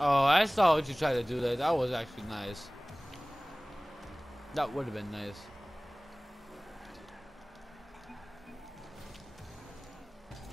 Oh, I saw what you tried to do there. That was actually nice. That would have been nice.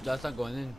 That's not going in.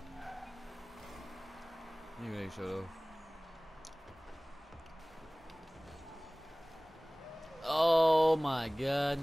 You really should have. Oh my god.